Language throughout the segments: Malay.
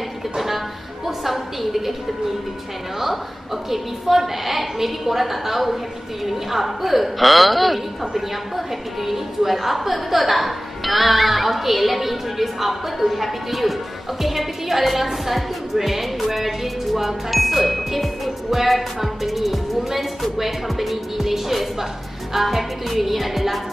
kan kita pernah post something dekat kita punya YouTube channel. Okay, before that, maybe korang tak tahu Happy to You ni apa. Happy to You ni company apa, Happy to You ni jual apa, betul tak? Ah, okay, let me introduce apa tu Happy to You. Okay, Happy to You adalah satu brand where dia jual kasut. Okay, footwear company, women's footwear company di Malaysia sebab uh, Happy to You ni adalah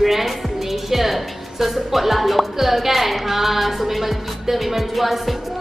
brand Malaysia. So support lah local kan ha, So memang kita memang jual semua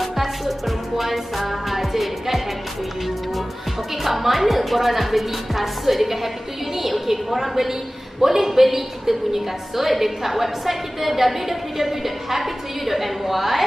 perempuan sahaja dekat Happy to You Okay kat mana korang nak beli kasut dekat Happy to You ni? Okay korang beli boleh beli kita punya kasut dekat website kita www.happytoyou.my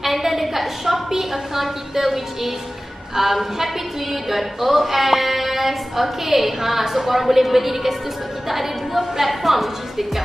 And then dekat Shopee account kita which is um, happytoyou.os Okay, ha, so korang boleh beli dekat situ sebab kita ada dua platform which is dekat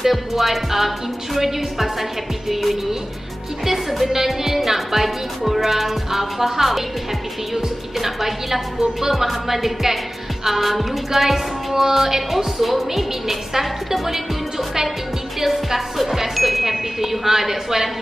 kita buat uh, introduce pasal Happy to You ni? Kita sebenarnya nak bagi korang uh, faham itu Happy to You. So kita nak bagilah pemahaman dekat um, you guys semua and also maybe next time kita boleh tunjukkan in details kasut-kasut Happy to You. Ha, that's why lah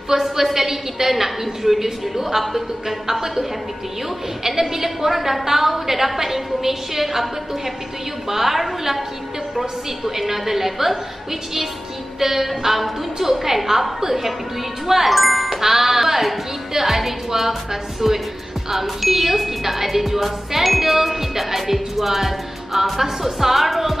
first first kali kita nak introduce dulu apa tu apa tu happy to you. And then bila korang dah tahu dah dapat information apa tu happy to you barulah kita proceed to another level which is kita um, tunjukkan apa happy to you jual. Ha kita ada jual kasut um, heels kita ada jual sandal kita ada jual uh, kasut sarung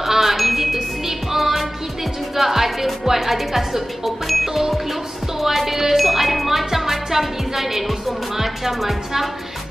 uh, easy to sleep on. Kita juga ada buat ada kasut open toe close ada. So ada macam-macam design and also macam-macam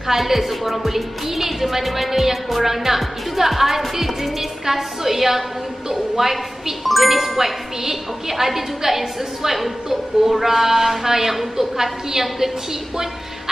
color So korang boleh pilih je mana-mana yang korang nak. Itu juga ada jenis kasut yang untuk white fit Jenis white fit Okay? Ada juga yang sesuai untuk korang ha, Yang untuk kaki yang kecil pun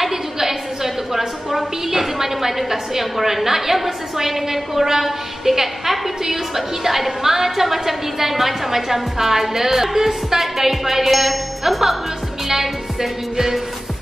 ada juga yang sesuai untuk korang. So korang pilih je mana-mana kasut yang korang nak Yang bersesuaian dengan korang. Dekat Happy to You Sebab kita ada macam-macam design Macam-macam color Kita start daripada 49 sehingga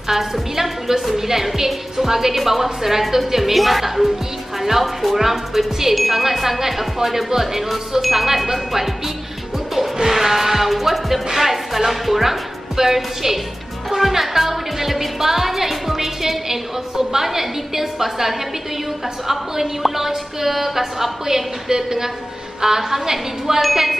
uh, 99 okay? So harga dia bawah 100 je. Memang tak rugi kalau korang purchase. Sangat-sangat affordable and also sangat berkualiti Untuk korang. Worth the price kalau korang purchase Korang nak tahu dengan lebih banyak information and also banyak details pasal Happy to You Kasut apa new launch ke Kasut apa yang kita tengah uh, hangat dijualkan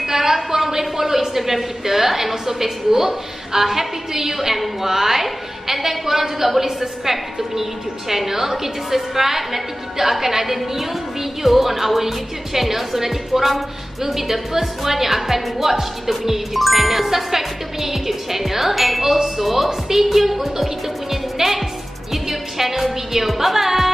sekarang korang boleh follow Instagram kita and also Facebook uh, Happy to you why and then korang juga boleh subscribe kita punya YouTube channel. Okay just subscribe. Nanti kita akan ada new video on our YouTube channel. So nanti korang will be the first one yang akan watch kita punya YouTube channel. Subscribe kita punya YouTube channel. And also stay tuned untuk kita punya next YouTube channel video. Bye bye